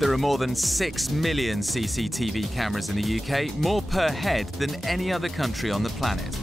There are more than 6 million CCTV cameras in the UK, more per head than any other country on the planet.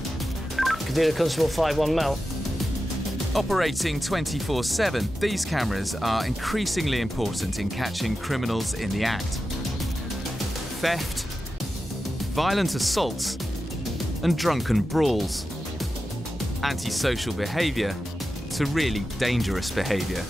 Consider Constable 5-1 Mel. Operating 24 7, these cameras are increasingly important in catching criminals in the act. Theft, violent assaults, and drunken brawls. Antisocial behaviour to really dangerous behaviour.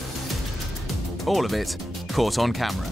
All of it caught on camera.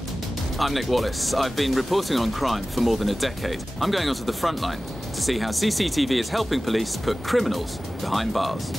I'm Nick Wallace. I've been reporting on crime for more than a decade. I'm going onto the front line to see how CCTV is helping police put criminals behind bars.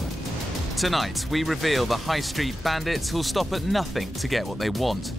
Tonight, we reveal the high street bandits who'll stop at nothing to get what they want.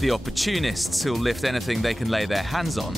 The opportunists who'll lift anything they can lay their hands on.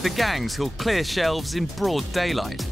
The gangs who'll clear shelves in broad daylight.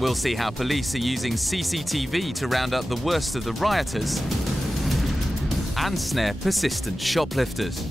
We'll see how police are using CCTV to round up the worst of the rioters and snare persistent shoplifters.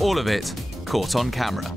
All of it caught on camera.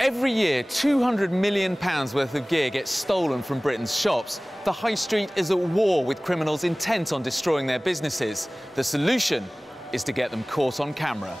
Every year, £200 million worth of gear gets stolen from Britain's shops. The high street is at war with criminals intent on destroying their businesses. The solution is to get them caught on camera.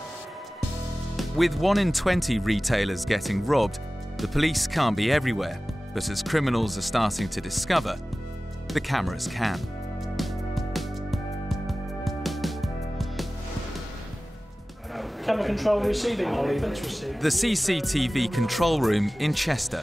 With one in 20 retailers getting robbed, the police can't be everywhere. But as criminals are starting to discover, the cameras can. Camera control receiving. The CCTV control room in Chester.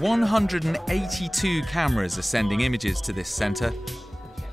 182 cameras are sending images to this centre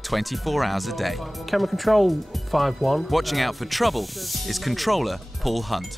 24 hours a day. Camera control 5-1. Watching out for trouble is controller Paul Hunt.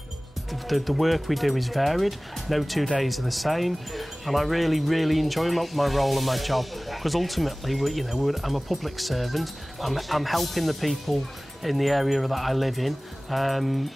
The, the work we do is varied. No two days are the same. And I really, really enjoy my, my role and my job because ultimately, we're, you know, we're, I'm a public servant. I'm, I'm helping the people in the area that I live in. Um,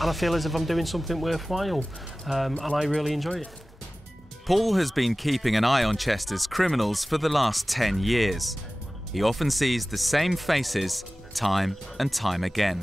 and I feel as if I'm doing something worthwhile. Um, and I really enjoy it. Paul has been keeping an eye on Chester's criminals for the last 10 years. He often sees the same faces time and time again.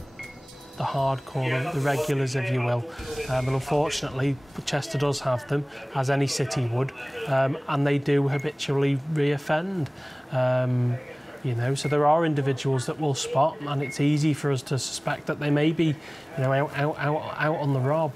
The hardcore, the regulars, if you will. Um, and unfortunately, Chester does have them, as any city would, um, and they do habitually reoffend. Um, you know, so there are individuals that will spot, and it's easy for us to suspect that they may be, you know, out, out, out, out on the rob.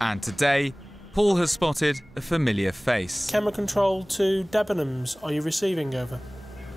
And today, Paul has spotted a familiar face. Camera control to Debenhams. Are you receiving over?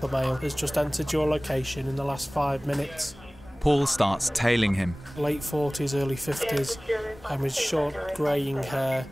The male has just entered your location in the last five minutes. Paul starts tailing him. Late 40s, early 50s, and with short greying hair.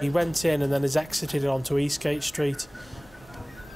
He went in and then has exited onto Eastgate Street.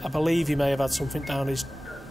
I believe he may have had something down his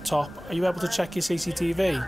top. Are you able to check your CCTV?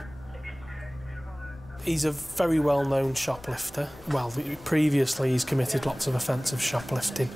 He's a very well-known shoplifter. Well, previously he's committed lots of offensive shoplifting.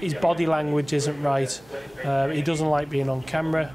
His body language isn't right. Uh, he doesn't like being on camera.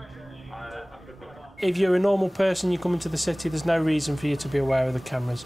If you're a normal person, you come into the city, there's no reason for you to be aware of the cameras.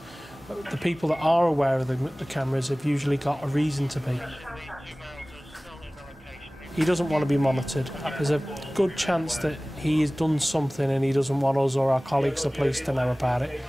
The people that are aware of the, the cameras have usually got a reason to be. He doesn't want to be monitored. There's a good chance that he has done something and he doesn't want us or our colleagues, the police, to know about it.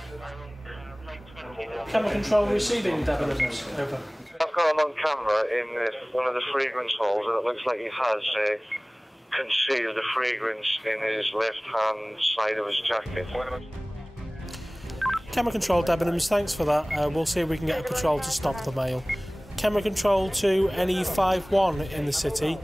Camera control receiving Debenhams. Over. I've got him on camera in one of the fragrance halls and it looks like he has uh, concealed the fragrance in his left hand side of his jacket. Camera control Debenhams, thanks for that. Uh, we'll see if we can get a patrol to stop the male. Camera control to NE51 in the city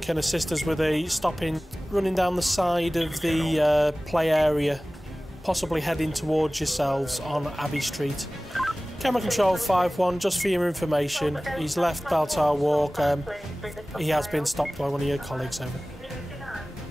can assist us with a stopping, running down the side of the uh, play area, possibly heading towards yourselves on Abbey Street. Camera control 5-1, just for your information, he's left Baltar Walk. Um, he has been stopped by one of your colleagues over.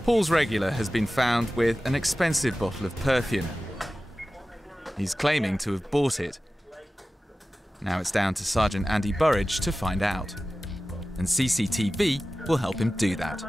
Paul's regular has been found with an expensive bottle of perfume. He's claiming to have bought it. Now it's down to Sergeant Andy Burridge to find out. And CCTV will help him do that.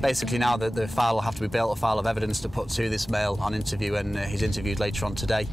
Basically, now that the file will have to be built, a file of evidence to put to this male on interview, and uh, he's interviewed later on today.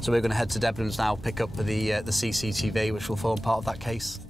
So we're going to head to Debenhams now, pick up the uh, the CCTV, which will form part of that case.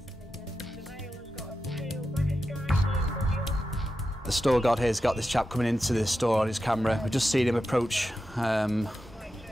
The store guard here's got this chap coming into the store on his camera. We've just seen him approach um,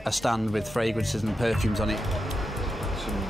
a stand with fragrances and perfumes on it. Some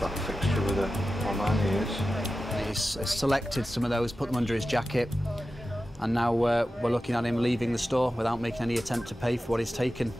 that fixture with a Armani is. He's he's selected some of those, put them under his jacket, and now uh, we're looking at him leaving the store without making any attempt to pay for what he's taken.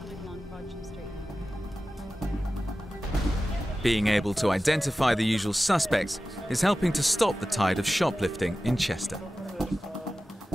Being able to identify the usual suspects is helping to stop the tide of shoplifting in Chester.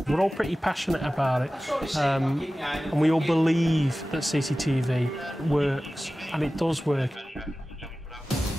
We're all pretty passionate about it, um, and we all believe that CCTV works, and it does work.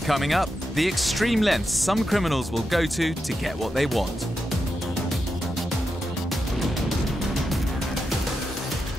Coming up, the extreme lengths some criminals will go to to get what they want.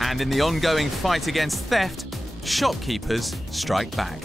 And in the ongoing fight against theft, shopkeepers strike back.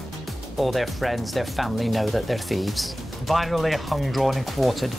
all their friends, their family know that they're thieves. Virally hung, drawn and quartered.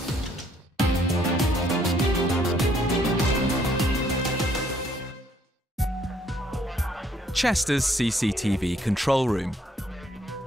Chester's CCTV control room.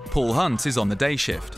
Paul Hunt is on the day shift.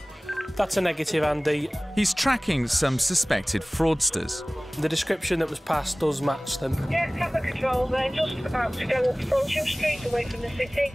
That's a negative, Andy. He's tracking some suspected fraudsters. The description that was passed does match them. Yeah, camera control. They're just about to go up Frontier Street away from the city.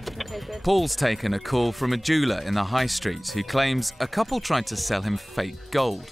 Paul's taken a call from a jeweller in the high street who claims a couple tried to sell him fake gold.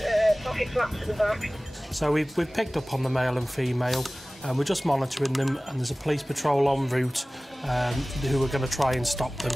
Uh, pocket flaps at the back. So we've, we've picked up on the male and female, and we're just monitoring them, and there's a police patrol en route um, who are going to try and stop them.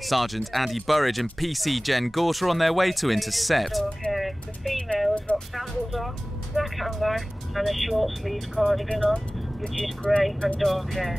Sergeant Andy Burridge and PC Jen Gort are on their way to intercept. Okay. The female has got sandals on, black handbag, and a short sleeve cardigan on, which is grey and dark hair.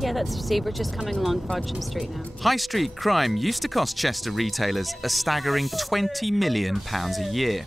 Yeah, that's received. We're just coming along Frodsham Street now. High street crime used to cost Chester retailers a staggering £20 million a year.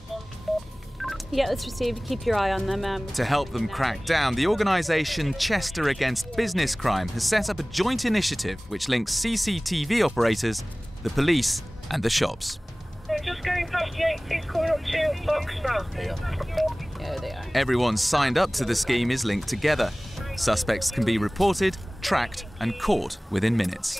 Yeah, that's received. Keep your eye on them. Um, To help them crack down, the organisation Chester Against Business Crime has set up a joint initiative which links CCTV operators, the police, and the shops. They're just going past the 80s, coming up to Foxford. yeah, they are. Everyone signed up to the scheme is linked together. Suspects can be reported, tracked, and caught within minutes.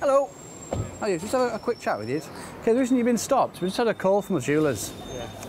Hello. Oh, yeah, just have a, a quick chat with you. Okay, the reason you've been stopped, we just had a call from a jewellers.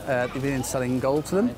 Uh, you've been selling gold to them.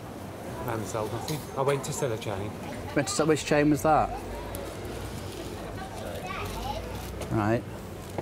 I haven't sold nothing. I went to sell a chain. Went to sell, which chain was that? Right.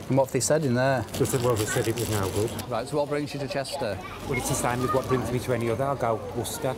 And what have they said in there? Just said, well, they said it was no good. Right, so what brings you to Chester? Well, it's the same as what brings me to any other. I'll go Worcester,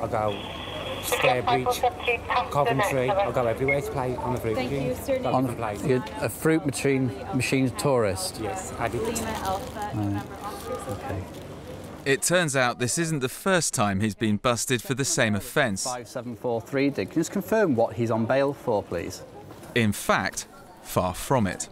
I'll go Stourbridge, Coventry, I'll go everywhere to play on the fruit Thank machine. you, sir. On different places. you're a fruit machine machine tourist. Yes, I did. Lima Alpha, November Oscar. Okay. It turns out this isn't the first time he's been busted for the same offence. 5743 Dig. Can you just confirm what he's on bail for, please? In fact, far from it.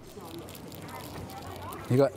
You've got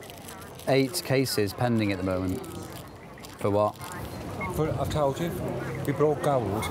eight cases pending at the moment. For what? But I've told you, we brought gold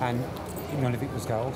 and none of it was gold.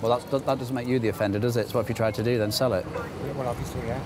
Well, that's, that doesn't make you the offender, does it? So what if you tried to do then? Sell it. Yeah, Well, obviously, yeah.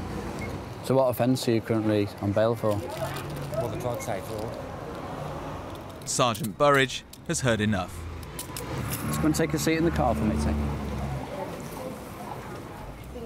So what offence are you currently on bail for? Well, they tried to say fraud. Sergeant Burridge has heard enough. Just go and take a seat in the car for me, Tim.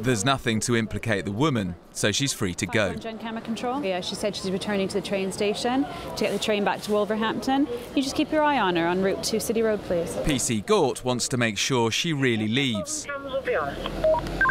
There's nothing to implicate the woman, so she's free to go. Camera control. Yeah, she said she's returning to the train station to get the train back to Wolverhampton. You just keep your eye on her en route to City Road, please. PC Gort wants to make sure she really leaves. Cameras will be on.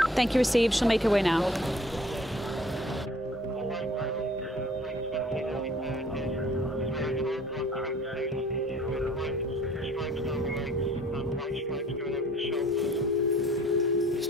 Thank you, received. She'll make her way now.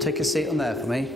Take a seat on there for me.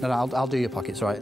No, no, I'll, I'll do your pockets, right?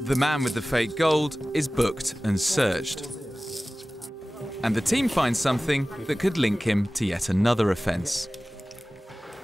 The man with the fake gold is booked and searched. And the team finds something that could link him to yet another offence.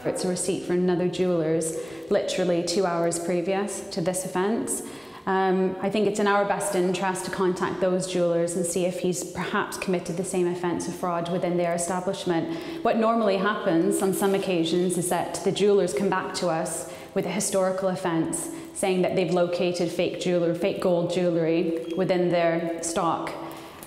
It's a receipt for another jeweller's, literally two hours previous to this offence. Um, I think it's in our best interest to contact those jewellers and see if he's perhaps committed the same offence of fraud within their establishment. What normally happens on some occasions is that the jewellers come back to us with a historical offence saying that they've located fake jewellery, fake gold jewellery within their stock.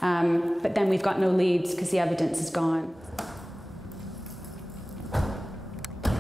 Um, but then we've got no leads because the evidence is gone.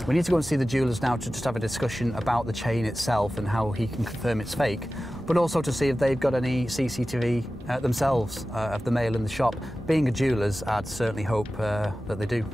We need to go and see the jewellers now to just have a discussion about the chain itself and how he can confirm it's fake, but also to see if they've got any CCTV uh, themselves uh, of the male in the shop. Being a jewellers, I'd certainly hope uh, that they do.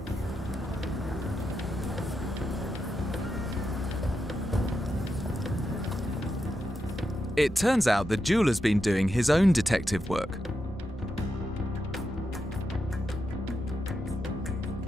It turns out the jeweller's been doing his own detective work.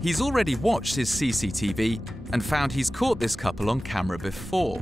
He's already watched his CCTV and found he's caught this couple on camera before.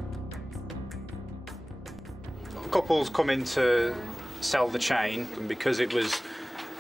Couples come in to sell the chain, and because it was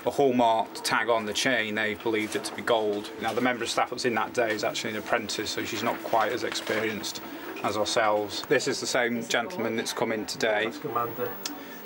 a hallmarked tag on the chain, they believed it to be gold. Now, the member of staff that's in that day is actually an apprentice, so she's not quite as experienced as ourselves. This is the same gentleman that's come in today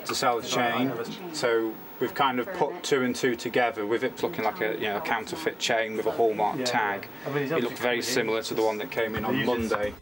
to sell the chain. So we've kind of put two and two together with it looking like a you know a counterfeit chain with a hallmark tag. It looked very similar to the one that came in on Monday.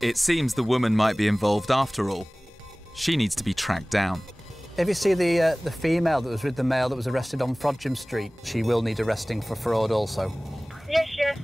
It seems the woman might be involved after all. She needs to be tracked down. If you see the, uh, the female that was with the male that was arrested on Frodsham Street, she will need arresting for fraud also. Yes, yes.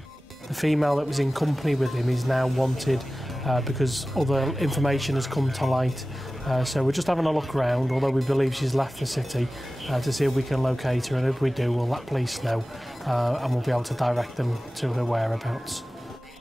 The female that was in company with him is now wanted uh, because other information has come to light. Uh, so we're just having a look around, although we believe she's left the city, uh, to see if we can locate her. And if we do, we'll let police know uh, and we'll be able to direct them to her whereabouts.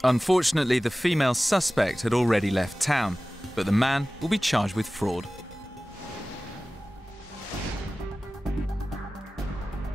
Unfortunately, the female suspect had already left town, but the man will be charged with fraud.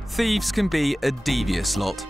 Thieves can be a devious lot.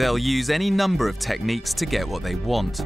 They'll use any number of techniques to get what they want.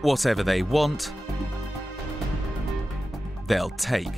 Whatever they want, they'll take.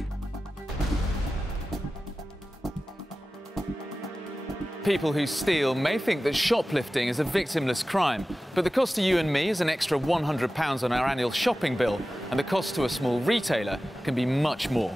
People who steal may think that shoplifting is a victimless crime, but the cost to you and me is an extra £100 on our annual shopping bill, and the cost to a small retailer can be much more.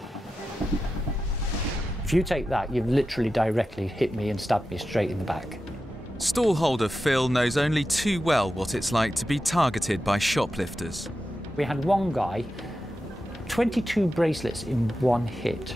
If you take that, you've literally directly hit me and stabbed me straight in the back. Stallholder Phil knows only too well what it's like to be targeted by shoplifters. We had one guy, 22 bracelets in one hit,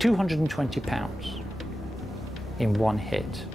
220 pounds in one hit.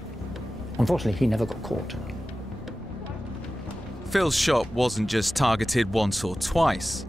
Unfortunately, he never got caught. Phil's shop wasn't just targeted once or twice.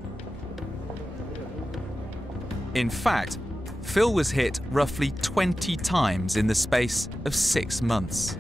In fact, Phil was hit roughly 20 times in the space of six months.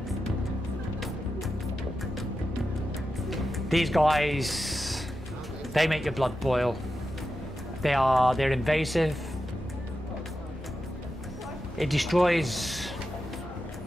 These guys, they make your blood boil. They are, they're invasive. It destroys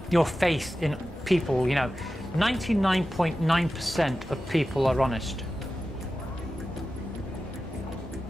your faith in people, you know. 99.9% of people are honest.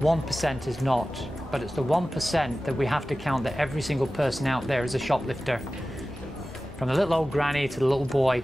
1% is not, but it's the 1% that we have to count that every single person out there is a shoplifter. From the little old granny to the little boy,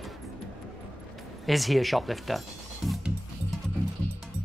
is he a shoplifter?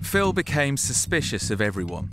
Phil became suspicious of everyone.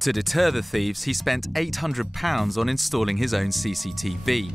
To deter the thieves, he spent £800 on installing his own CCTV.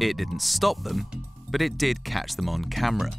It didn't stop them, but it did catch them on camera.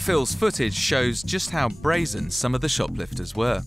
Phil's footage shows just how brazen some of the shoplifters were.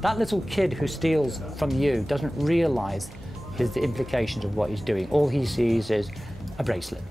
That little kid who steals from you doesn't realise the implications of what he's doing. All he sees is a bracelet.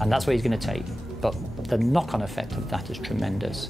And that's what he's going to take. But the knock-on effect of that is tremendous.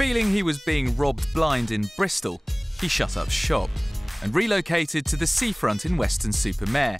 Feeling he was being robbed blind in Bristol, he shut up shop and relocated to the seafront in Weston-super-Mare,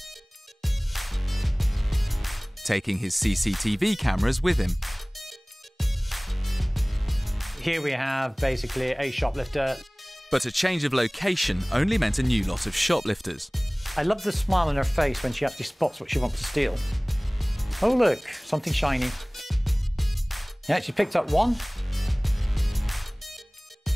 taking his CCTV cameras with him. Here we have basically a shoplifter. But a change of location only meant a new lot of shoplifters. I love the smile on her face when she actually spots what she wants to steal. Oh look, something shiny. Yeah, she picked up one.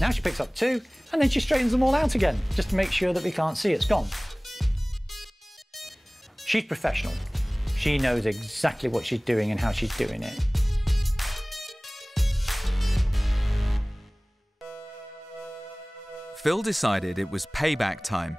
Now she picks up two, and then she straightens them all out again, just to make sure that we can't see it's gone. She's professional. She knows exactly what she's doing and how she's doing it. Phil decided it was payback time.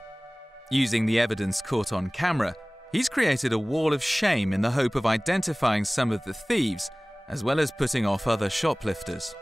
Using the evidence caught on camera, he's created a wall of shame in the hope of identifying some of the thieves, as well as putting off other shoplifters.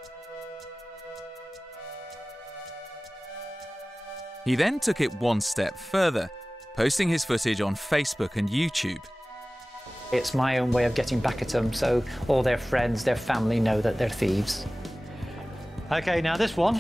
He then took it one step further, posting his footage on Facebook and YouTube. It's my own way of getting back at them so all their friends, their family know that they're thieves. Okay, now this one.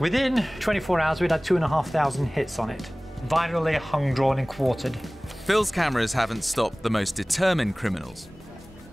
Within 24 hours, we'd had 2,500 hits on it. Virally hung, drawn, and quartered. Phil's cameras haven't stopped the most determined criminals.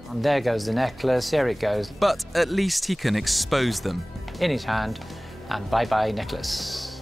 And there goes the necklace, here it goes. But at least he can expose them. In his hand, and bye bye necklace.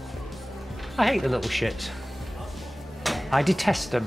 I hate the little shit. I detest them.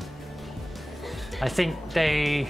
I think they.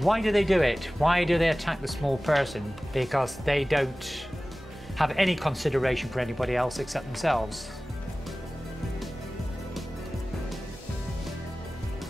Why do they do it? Why do they attack the small person? Because they don't have any consideration for anybody else except themselves.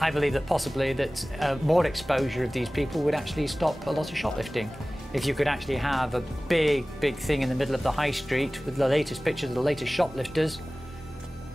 I believe that possibly that uh, more exposure of these people would actually stop a lot of shoplifting. If you could actually have a big, big thing in the middle of the high street with the latest pictures of the latest shoplifters,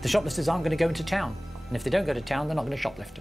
the shoplifters aren't going to go into town. And if they don't go to town, they're not going to shoplift.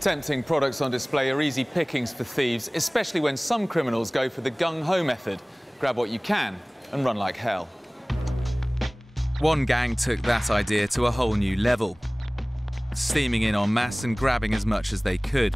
Tempting products on display are easy pickings for thieves, especially when some criminals go for the gung-ho method. Grab what you can and run like hell. One gang took that idea to a whole new level, steaming in en masse and grabbing as much as they could.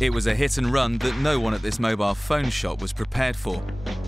It was a hit and run that no one at this mobile phone shop was prepared for.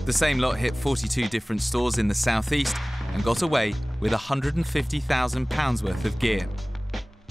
The same lot hit 42 different stores in the southeast and got away with £150,000 worth of gear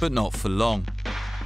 but not for long.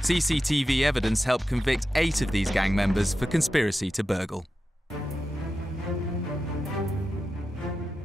CCTV evidence helped convict eight of these gang members for conspiracy to burgle.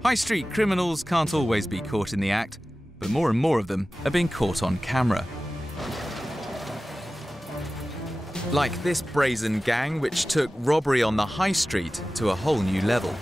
High street criminals can't always be caught in the act, but more and more of them are being caught on camera. Like this brazen gang, which took robbery on the high street to a whole new level.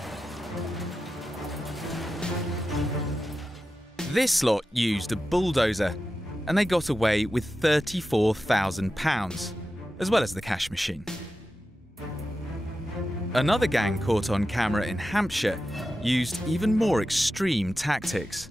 This lot used a bulldozer and they got away with £34,000, as well as the cash machine. Another gang caught on camera in Hampshire used even more extreme tactics.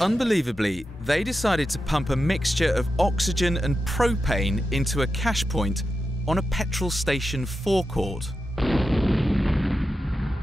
Unbelievably, they decided to pump a mixture of oxygen and propane into a cash point on a petrol station forecourt.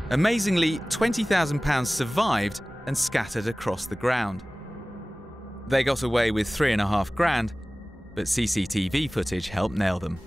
Amazingly, £20,000 survived and scattered across the ground. They got away with three and a half grand, but CCTV footage helped nail them.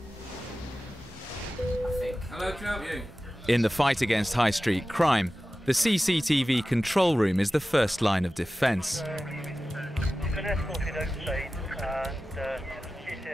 Hello, can I help you? In the fight against high street crime, the CCTV control room is the first line of defence.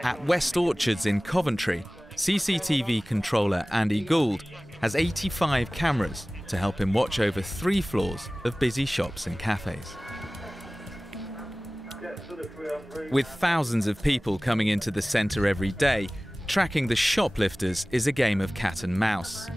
At West Orchards in Coventry, CCTV controller Andy Gould has 85 cameras to help him watch over three floors of busy shops and cafes. With thousands of people coming into the centre every day, tracking the shoplifters is a game of cat and mouse.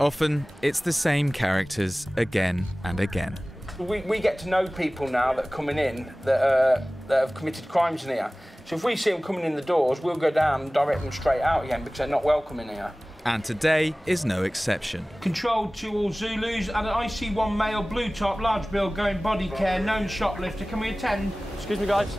Often, it's the same characters again and again. We, we get to know people now that are coming in that, uh, that have committed crimes in here. So if we see them coming in the doors, we'll go down and direct them straight out again because they're not welcome in here. And today is no exception. Controlled to all Zulus and an IC1 male blue top, large bill, going body care, known shoplifter. Can we attend? Excuse me, guys.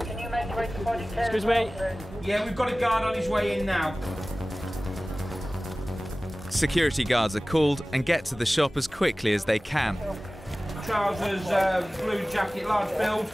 Can you make your way to body care? Excuse me. Yeah, we've got a guard on his way in now. Security guards are called and get to the shop as quickly as they can. Trousers, uh, blue jacket, large build.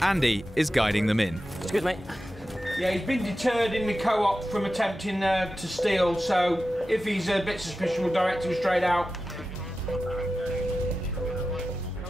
Andy is guiding them in. Excuse me. Yeah, he's been deterred in the co-op from attempting uh, to steal, so if he's a bit suspicious, we'll direct him straight out.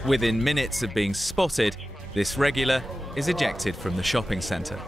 Within minutes of being spotted, this regular is ejected from the shopping centre.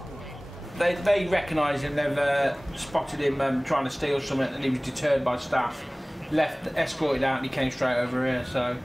They, they recognise him, they've uh, spotted him um, trying to steal something and he was deterred by staff. Left, escorted out and he came straight over here, so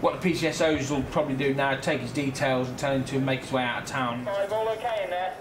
what the PCSOs will probably do now take his details and tell him to make his way out of town. all okay in there?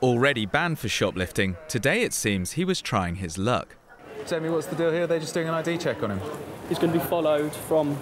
Already banned for shoplifting, today it seems he was trying his luck. Jamie, what's the deal here? They're just doing an ID check on him. He's going to be followed from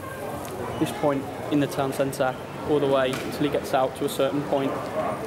this point in the town centre all the way until he gets out to a certain point,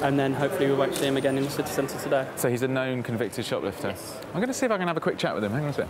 and then hopefully we won't see him again in the city centre today. So he's a known convicted shoplifter? Yes. I'm going to see if I can have a quick chat with him. Hang on a sec.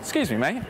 Excuse me, mate.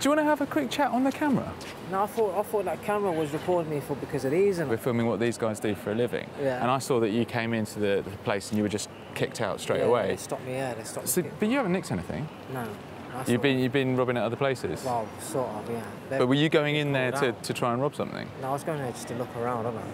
Do you want to have a quick chat on the camera? No, I thought I thought that camera was recording me for because of these and We're filming what these guys do for a living. Yeah. And I saw that you came into the, the place and you were just kicked out straight yeah, away. They stopped me. Yeah, they stopped So, me. but you haven't nicked anything. No. That's You've been you've been robbing at other places. Well, sort of, yeah. They- but were you going in there to, to try and rob something? No, I was going there just to look around, wasn't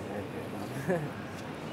I?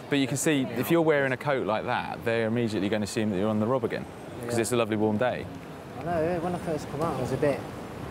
But you can see if you're wearing a coat like that, they're immediately going to assume that you're on the rob again because Yeah. it's a lovely warm day. I know. When I first come out, it was a bit.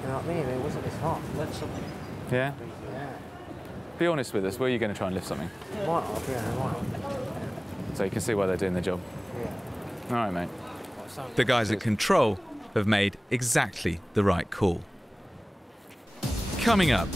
You know what I mean? It wasn't this hot. That's something. Yeah. Yeah. Be honest with us. Were you going to try and lift something? Might have, yeah, might have. So you can see why they're doing their job. Yeah. All right, mate. The guys at Control have made exactly the right call. Coming up,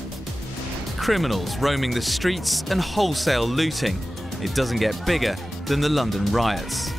criminals roaming the streets and wholesale looting. It doesn't get bigger than the London riots.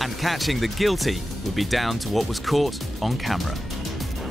And catching the guilty would be down to what was caught on camera.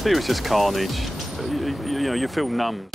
It was just carnage. You, you, know, you feel numb.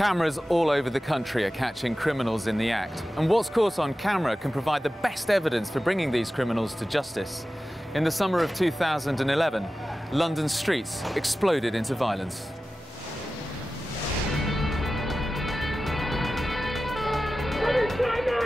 Cameras all over the country are catching criminals in the act. And what's caught on camera can provide the best evidence for bringing these criminals to justice. In the summer of 2011, London streets exploded into violence.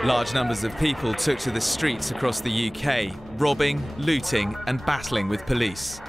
Large numbers of people took to the streets across the UK, robbing, looting, and battling with police.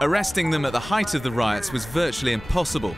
Arresting them at the height of the riots was virtually impossible,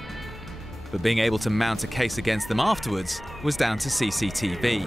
but being able to mount a case against them afterwards was down to CCTV.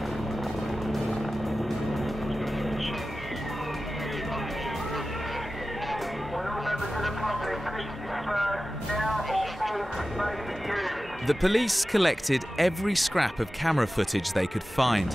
The police collected every scrap of camera footage they could find.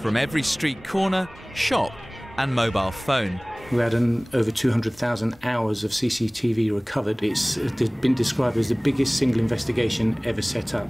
From every street corner, shop, and mobile phone. We had an, over 200,000 hours of CCTV recovered. It's been described as the biggest single investigation ever set up.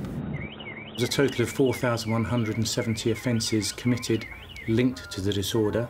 There's a total of 4,170 offences committed linked to the disorder.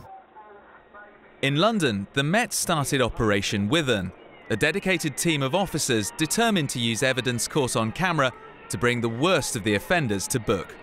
In London, the Met started Operation Withern, a dedicated team of officers determined to use evidence caught on camera to bring the worst of the offenders to book.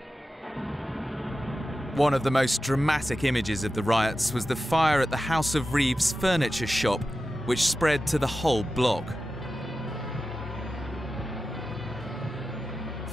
One of the most dramatic images of the riots was the fire at the House of Reeves furniture shop, which spread to the whole block.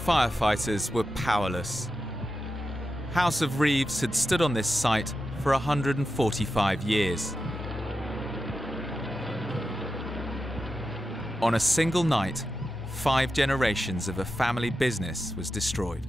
Firefighters were powerless. House of Reeves had stood on this site for 145 years. On a single night, five generations of a family business was destroyed.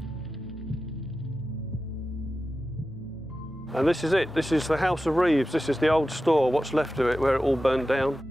And this is it. This is the House of Reeves. This is the old store, what's left of it, where it all burnt down.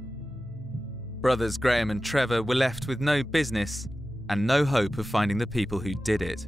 Brothers Graham and Trevor were left with no business and no hope of finding the people who did it.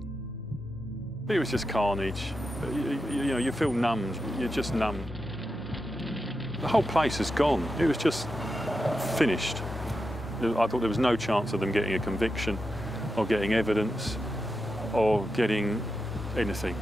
It was just carnage. You, you, you know, you feel numbed. You're just numb. The whole place is gone. It was just finished. I thought there was no chance of them getting a conviction or getting evidence or getting anything.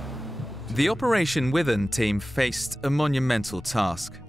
The Operation Withern team faced a monumental task.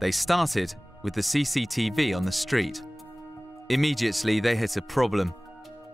They started with the CCTV on the street. Immediately, they hit a problem.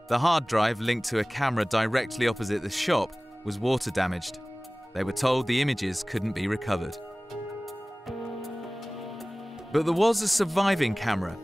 The hard drive linked to a camera directly opposite the shop was water damaged. They were told the images couldn't be recovered. But there was a surviving camera.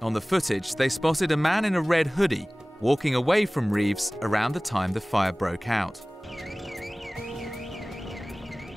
On the footage, they spotted a man in a red hoodie walking away from Reeves around the time the fire broke out.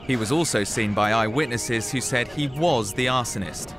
He was also seen by eyewitnesses who said he was the arsonist.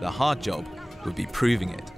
The hard job would be proving it.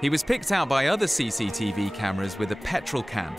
He was picked out by other CCTV cameras with a petrol can.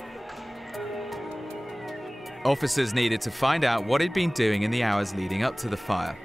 Officers needed to find out what he'd been doing in the hours leading up to the fire.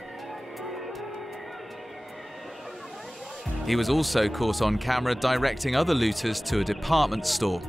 He was also caught on camera directing other looters to a department store,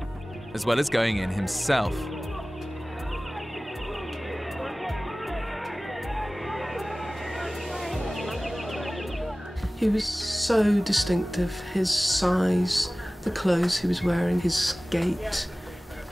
as well as going in himself. He was so distinctive. His size, the clothes he was wearing, his gait.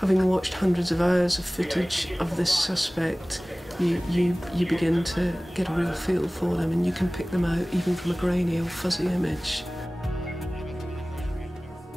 having watched hundreds of hours of footage of this suspect, you, you, you begin to get a real feel for them and you can pick them out even from a grainy or fuzzy image.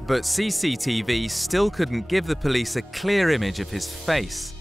But CCTV still couldn't give the police a clear image of his face.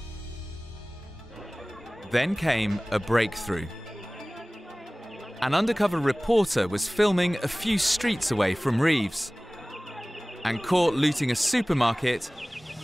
Then came a breakthrough. An undercover reporter was filming a few streets away from Reeves and caught looting a supermarket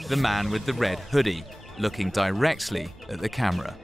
the man with the red hoodie, looking directly at the camera.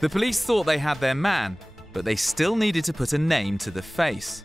The police thought they had their man, but they still needed to put a name to the face.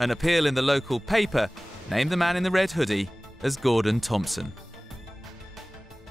An appeal in the local paper named the man in the red hoodie as Gordon Thompson.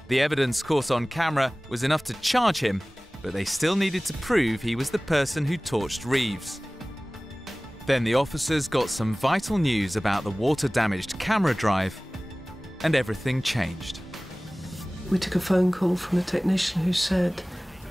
The evidence caught on camera was enough to charge him, but they still needed to prove he was the person who torched Reeves. Then the officers got some vital news about the water damaged camera drive, and everything changed. We took a phone call from a technician who said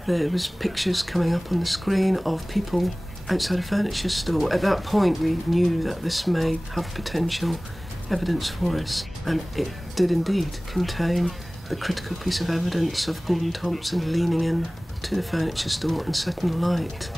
there was pictures coming up on the screen of people outside a furniture store. At that point, we knew that this may have potential evidence for us, and it did indeed contain the critical piece of evidence of Gordon Thompson leaning in to the furniture store and setting a light.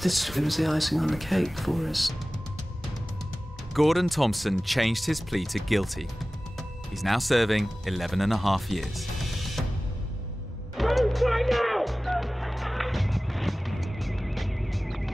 This was the icing on the cake for us. Gordon Thompson changed his plea to guilty. He's now serving 11 and a half years.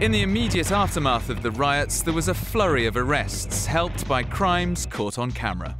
In the immediate aftermath of the riots, there was a flurry of arrests, helped by crimes caught on camera.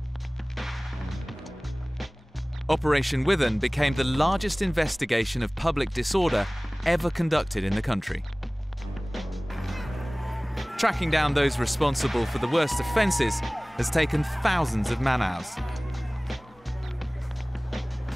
Operation Withern became the largest investigation of public disorder ever conducted in the country. Tracking down those responsible for the worst offences has taken thousands of man hours.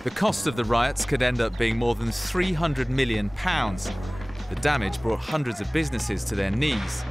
The cost of the riots could end up being more than £300 million. The damage brought hundreds of businesses to their knees,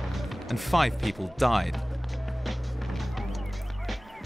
and five people died.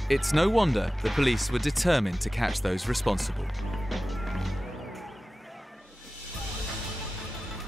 It's no wonder the police were determined to catch those responsible.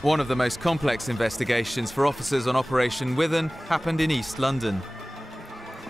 One of the most complex investigations for officers on Operation Withern happened in East London.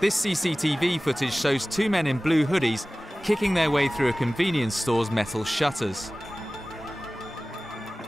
This CCTV footage shows two men in blue hoodies kicking their way through a convenience store's metal shutters.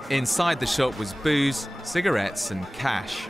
Inside the shop was booze, cigarettes, and cash.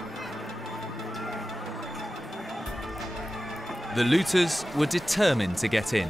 The looters were determined to get in.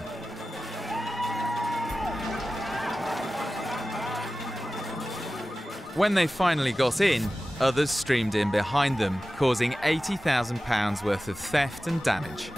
When they finally got in, others streamed in behind them, causing £80,000 worth of theft and damage.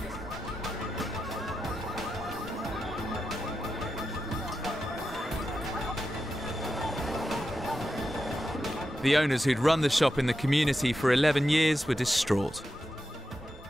The owners who'd run the shop in the community for 11 years were distraught.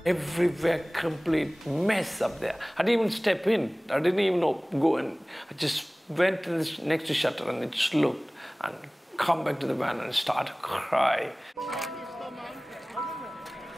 Everywhere complete mess up there. I didn't even step in. I didn't even go in. I just went to this next to shutter and just looked and come back to the van and start to cry.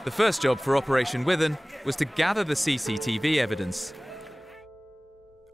The first job for Operation Withern was to gather the CCTV evidence.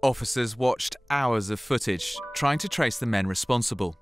Officers watched hours of footage, trying to trace the men responsible.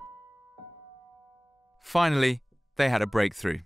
Finally, they had a breakthrough.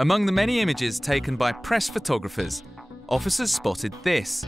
Among the many images taken by press photographers, officers spotted this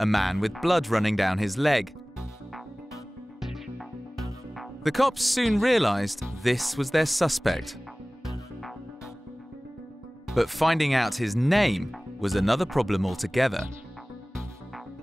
a man with blood running down his leg. The cops soon realised this was their suspect. But finding out his name was another problem altogether.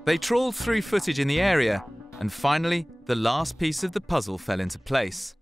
They trawled through footage in the area, and finally, the last piece of the puzzle fell into place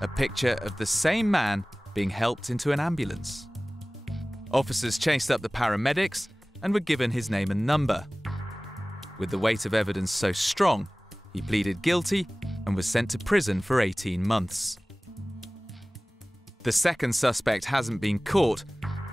a picture of the same man being helped into an ambulance. Officers chased up the paramedics and were given his name and number. With the weight of evidence so strong, he pleaded guilty and was sent to prison for 18 months. The second suspect hasn't been caught,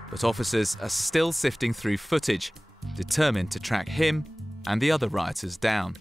but officers are still sifting through footage, determined to track him and the other rioters down.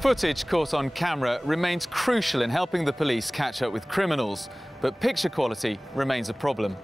Footage caught on camera remains crucial in helping the police catch up with criminals, but picture quality remains a problem.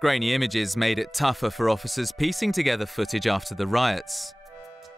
Grainy images made it tougher for officers piecing together footage after the riots.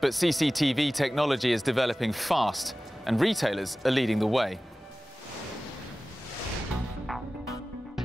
But CCTV technology is developing fast, and retailers are leading the way.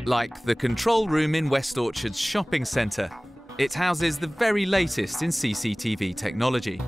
Like the control room in West Orchard's shopping centre. It houses the very latest in CCTV technology.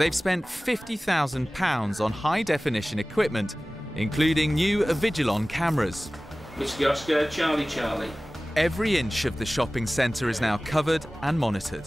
They've spent £50,000 on high-definition equipment, including new Avigilon cameras. Whiskey Oscar, Charlie Charlie. Every inch of the shopping centre is now covered and monitored.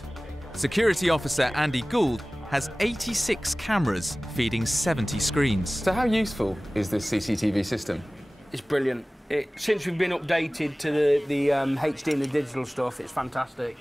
Security officer Andy Gould has 86 cameras feeding 70 screens. So how useful is this CCTV system? It's brilliant. It, since we've been updated to the, the um, HD and the digital stuff, it's fantastic.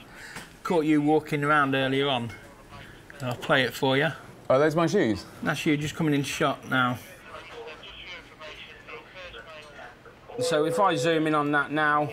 Caught you walking around earlier on. I'll play it for you. Are those my shoes? That's you just coming in shot now. So if I zoom in on that now,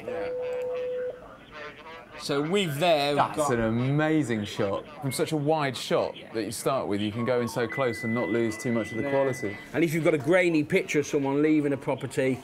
so we've there. That's got, an amazing shot. From such a wide shot that you start with, you can go in so close and not lose too much of the Yeah. quality. And if you've got a grainy picture of someone leaving a property,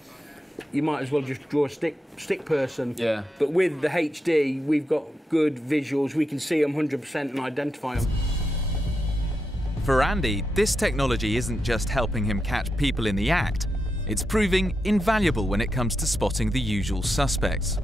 you might as well just draw a stick stick person. Yeah. But with the HD, we've got good visuals. We can see them 100% and identify them. For Andy, this technology isn't just helping him catch people in the act, it's proving invaluable when it comes to spotting the usual suspects.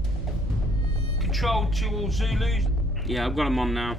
Control to all Zulus. Yeah, I've got them on now.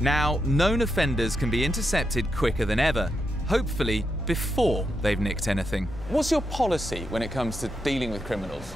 Now, known offenders can be intercepted quicker than ever, hopefully before they've nicked anything. What's your policy when it comes to dealing with criminals?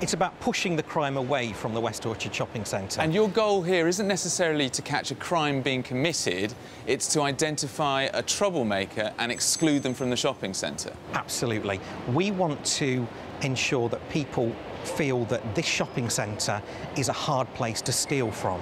It's about pushing the crime away from the West Orchard Shopping Centre. And your goal here isn't necessarily to catch a crime being committed, it's to identify a troublemaker and exclude them from the shopping centre. Absolutely. We want to ensure that people feel that this shopping centre is a hard place to steal from.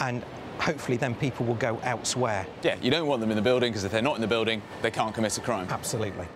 And hopefully then people will go elsewhere. Yeah, you don't want them in the building because if they're not in the building, they can't commit a crime. Absolutely.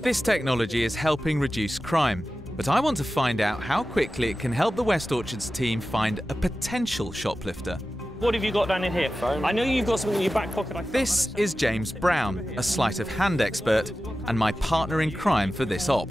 This technology is helping reduce crime, but I want to find out how quickly it can help the West Orchards team find a potential shoplifter. What have you got down in here? Phone. I know you've got something in your back pocket. I This is James Brown, a sleight of hand expert, and my partner in crime for this op.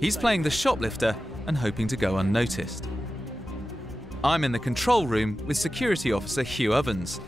He's playing the shoplifter and hoping to go unnoticed. I'm in the control room with security officer Hugh Ovens.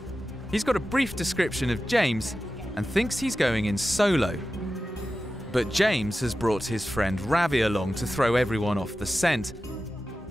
He's got a brief description of James and thinks he's going in solo. But James has brought his friend Ravi along to throw everyone off the scent.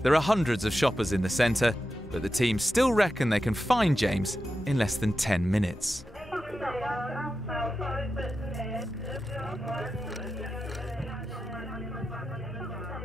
There are hundreds of shoppers in the centre, but the team still reckon they can find James in less than 10 minutes.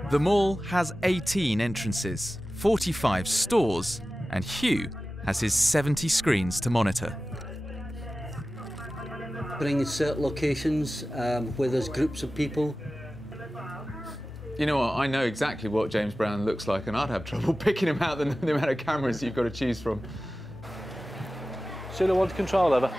The mall has 18 entrances, 45 stores, and Hugh has his 70 screens to monitor. Putting in certain locations um, where there's groups of people. You know what? I know exactly what James Brown looks like, and I'd have trouble picking him out the, the amount of cameras you've got to choose from. Zulu one to control over.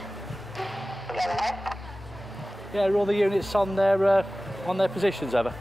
Yeah, are all the units on their uh, on their positions over?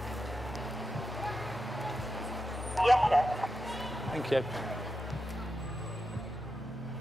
Yes, sir. Thank you.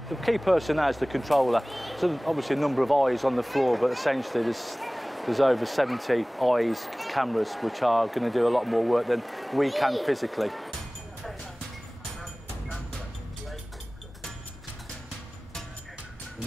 The key person there is the controller. So obviously a number of eyes on the floor, but essentially there's there's over 70 eyes, cameras, which are going to do a lot more work than we can physically.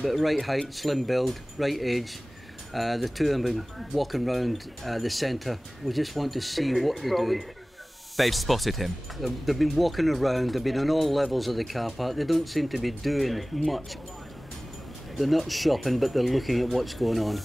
But right height, slim build, right age. Uh, the two of them been walking around uh, the centre. We just want to see what they're doing. They've spotted him. They've, they've been walking around, they've been on all levels of the car park. They don't seem to be doing much. They're not shopping, but they're looking at what's going on.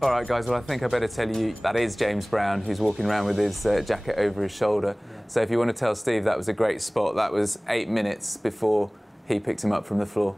All right, guys, well, I think I better tell you that is James Brown who's walking around with his uh, jacket over his shoulder. So if you want to tell Steve that was a great spot, that was eight minutes before he picked him up from the floor.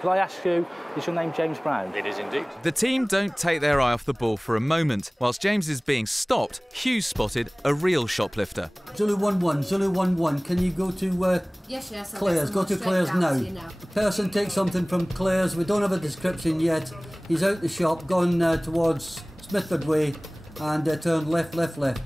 Could I ask you, is your name James Brown? It is indeed. The team don't take their eye off the ball for a moment. Whilst James is being stopped, Hugh's spotted a real shoplifter. Zulu 1-1, Zulu 1-1, can you go to uh, Yes, yes. I'll Claire's? Go to Claire's now. to now. The person takes something from Claire's. We don't have a description yet. He's out the shop, gone uh, towards Smithford Way, and uh, turned left, left, left.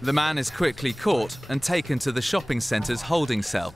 The man is quickly caught and taken to the shopping centre's holding cell.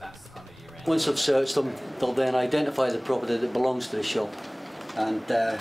Once I've searched them, they'll then identify the property that belongs to the shop, and uh,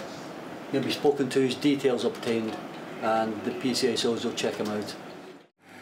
he'll be spoken to, his details obtained, and the PCSOs will check him out.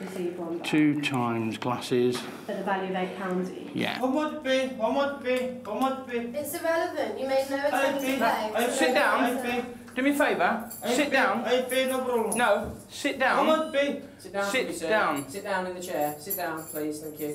Receive one. Two times glasses. For the value of eight pounds each. Yeah. How much pay? How much pay? How much pay? It's irrelevant. You made no I attempt to pay. pay. Sit down. Do me a favour. Sit down. I pay no problem. No, sit down. How much pay? Sit down, Sit down. Sit down in the chair. Sit down, please. Thank you.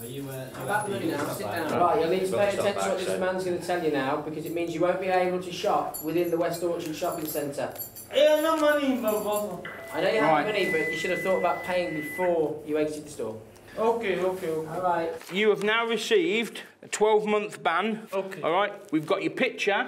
Are you, uh, I'm about the money now. Sit down. Right, Right, you'll need to pay attention to what this so- man's going to tell you now, because it means you won't be able to shop within the West Orchard shopping centre. I have no money, boss. I know you have Right. money, but you should have thought about paying before you exit the store. Okay, okay, okay. All right. You have now received a 12 month ban. Okay. All right, we've got your picture.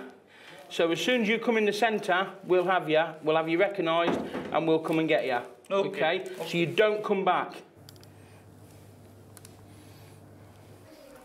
So as soon as you come in the centre, we'll have you. We'll have you recognised and we'll come and get you. Okay. So you don't come back.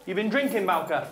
You've been drinking, Balka?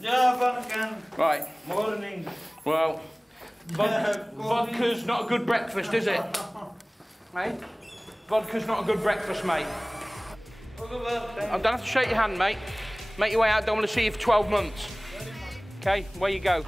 Yeah, can. Right. Morning. Well, vod- vodka's not a good breakfast, is it? Hey? Vodka's not a good breakfast, mate. I don't have to shake your hand, mate. Make your way out. Don't want to see you for 12 months. Okay, where you go.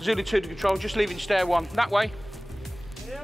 Zulu 2 to control, just leaving stair one. That way.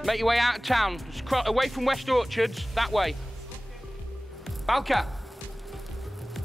Make your way out of town. Just away from West Orchards. That way. Balka.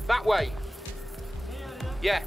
That way. Yeah.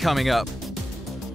Coming up,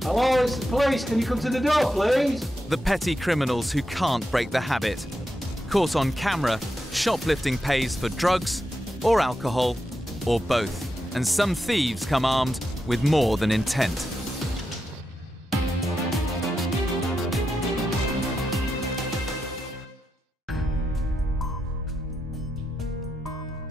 Hello, it's the police. Can you come to the door, please? the petty criminals who can't break the habit. Caught on camera, shoplifting pays for drugs or alcohol or both. And some thieves come armed with more than intent.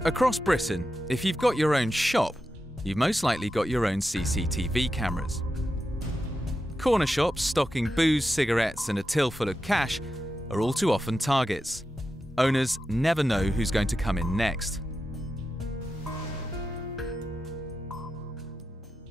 Across Britain, if you've got your own shop, you've most likely got your own CCTV cameras. Corner shops stocking booze, cigarettes, and a till full of cash are all too often targets. Owners never know who's going to come in next.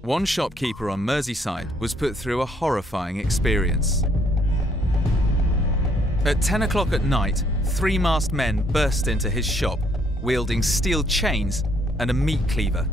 One shopkeeper on Merseyside was put through a horrifying experience. At 10 o'clock at night, three masked men burst into his shop, wielding steel chains and a meat cleaver.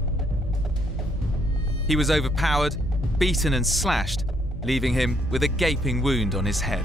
He was overpowered, beaten, and slashed, leaving him with a gaping wound on his head.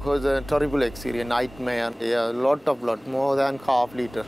It was a terrible experience, nightmare. Yeah, lot of blood, more than half liter.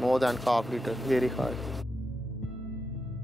More than half liter, very high.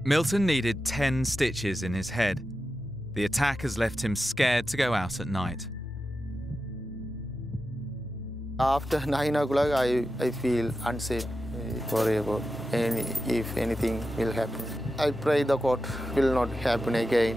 Milton needed 10 stitches in his head. The attack has left him scared to go out at night. After 9 o'clock, I, I feel unsafe, I worry about any, if anything will happen. I pray the court will not happen again.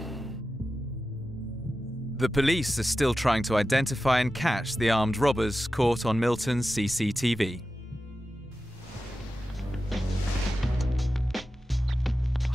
The police are still trying to identify and catch the armed robbers caught on Milton's CCTV.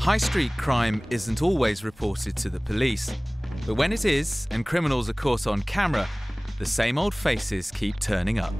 High street crime isn't always reported to the police, but when it is and criminals are caught on camera, the same old faces keep turning up.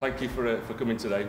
Thank you for, uh, for coming today.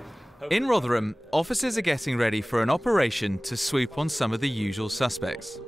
In Rotherham, officers are getting ready for an operation to swoop on some of the usual suspects.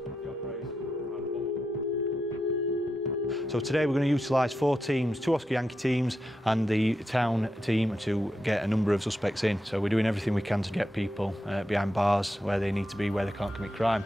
So today we're going to utilise four teams, two Oscar Yankee teams and the town team to get a number of suspects in. So we're doing everything we can to get people uh, behind bars where they need to be, where they can't commit crime.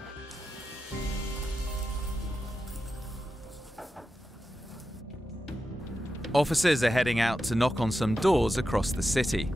Officers are heading out to knock on some doors across the city.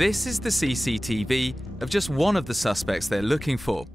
This is the CCTV of just one of the suspects they're looking for.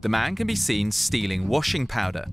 The man can be seen stealing washing powder.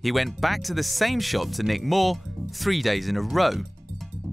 He went back to the same shop to nick more three days in a row.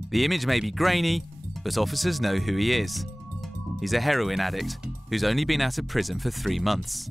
The image may be grainy, but officers know who he is. He's a heroin addict who's only been out of prison for three months.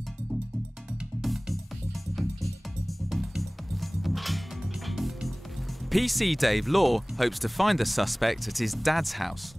PC Dave Law hopes to find the suspect at his dad's house.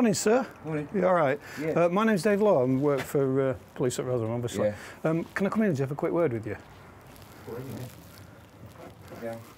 Morning, sir. Morning. You all right? Yeah. Uh, my name's Dave Law. I work for uh, police at Rotherham, obviously. Yeah. Um, can I come in and have a quick word with you?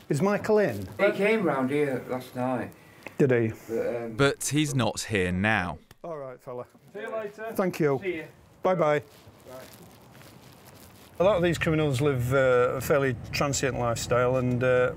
Is Michael in? He came round here last night. Did he? But, um, But he's not here now. All right, fella. See you later. Thank you. See you. Bye bye. A lot of these criminals live uh, a fairly transient lifestyle and uh,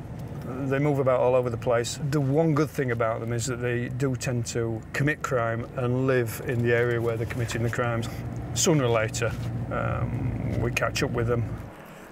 they move about all over the place. The one good thing about them is that they do tend to commit crime and live in the area where they're committing the crimes. Sooner or later, um, we catch up with them.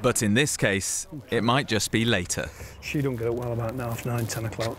But in this case, it might just be later. She don't get up well about half nine, ten o'clock.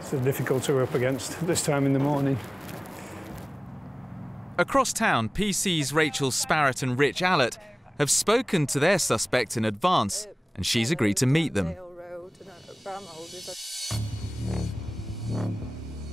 It's a difficult we're up against this time in the morning. Across town, PC's Rachel Sparrett and Rich Allett have spoken to their suspect in advance, and she's agreed to meet them.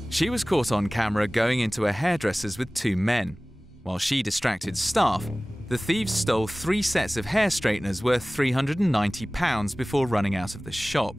She was caught on camera going into a hairdresser's with two men. While she distracted staff, the thieves stole three sets of hair straighteners worth £390 before running out of the shop.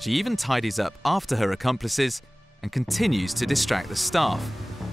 She even tidies up after her accomplices and continues to distract the staff,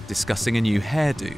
discussing a new hairdo.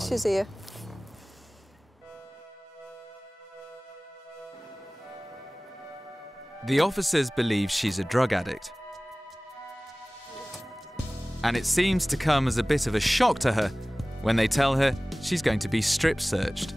She's here. The officers believe she's a drug addict. And it seems to come as a bit of a shock to her when they tell her she's going to be strip searched.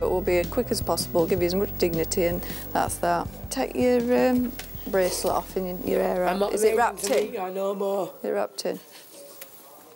It will be as quick as possible, give you as much dignity, and that's that. Take your um, bracelet off and your hair out. I'm not Is it wrapped to in? meet you no more. Is it wrapped in?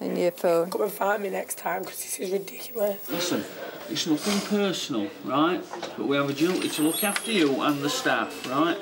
And your phone. Come and find me next time because this is ridiculous. Listen, it's nothing personal, right? But we have a duty to look after you and the staff, right?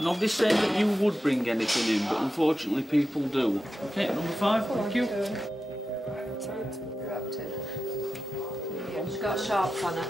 Nobody's saying that you would bring anything in, but unfortunately people do. Okay, number five, thank you. Wrapped in. She's got sharps on her.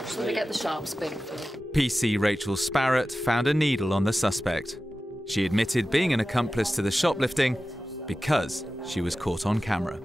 Just let me get the sharps big. PC Rachel Sparrett found a needle on the suspect. She admitted being an accomplice to the shoplifting because she was caught on camera.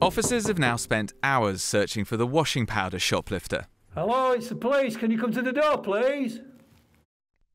Officers have now spent hours searching for the washing powder shoplifter. Hello, it's the police. Can you come to the door, please?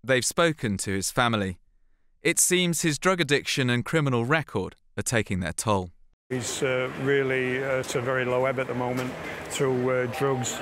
They've spoken to his family. It seems his drug addiction and criminal record are taking their toll. He's uh, really at a very low ebb at the moment through uh, drugs.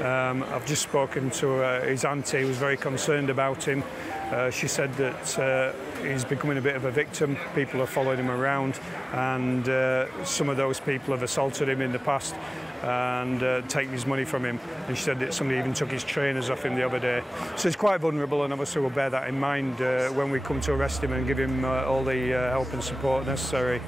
Um, I've just spoken to uh, his auntie, who was very concerned about him. Uh, she said that uh, he's becoming a bit of a victim. People are following him around, and uh, some of those people have assaulted him in the past and uh, taken his money from him. And she said that somebody even took his trainers off him the other day. So he's quite vulnerable, and obviously we'll bear that in mind uh, when we come to arrest him and give him uh, all the uh, help and support necessary.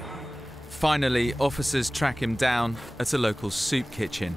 Finally, officers track him down at a local soup kitchen.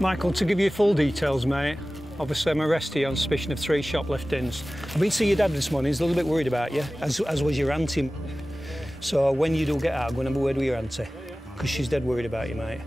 Michael, to give you full details, mate, obviously I'm arrested on suspicion of three shopliftings. I've been to your dad this morning, he's a little bit worried about you, as, as was your auntie. So when you do get out, go and have a word with your auntie, because she's dead worried about you, mate.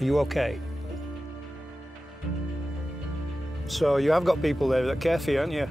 Are you okay? So you have got people there that care for you, haven't you?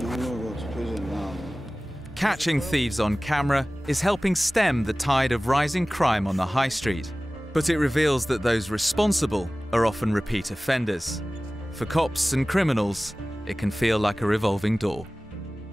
No what's prison now. Catching thieves on camera is helping stem the tide of rising crime on the high street. But it reveals that those responsible are often repeat offenders. For cops and criminals, it can feel like a revolving door.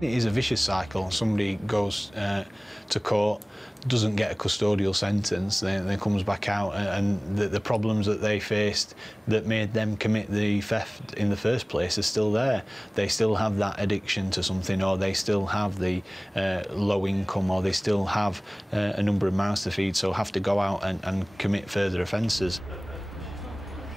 It is a vicious cycle. Somebody goes uh, to court, doesn't get a custodial sentence, then, then comes back out, and, and the, the problems that they faced that made them commit the theft in the first place are still there. They still have that addiction to something, or they still have the uh, low income, or they still have uh, a number of mouths to feed, so have to go out and, and commit further offences.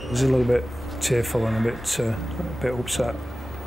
He was a little bit tearful and a bit, uh, a bit upset,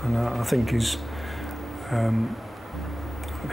and I, I think he's. Um,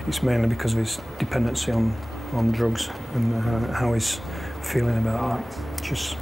it's mainly because of his dependency on, on drugs and uh, how he's feeling about that. Just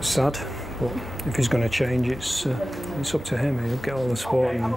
sad, but if he's going to change, it's uh, it's up to him. He'll get all the support and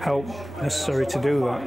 help necessary to do that.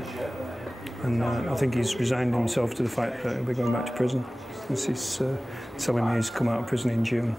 And uh, I think he's resigned himself to the fact that he'll be going back to prison. He's uh, telling me he's come out of prison in June.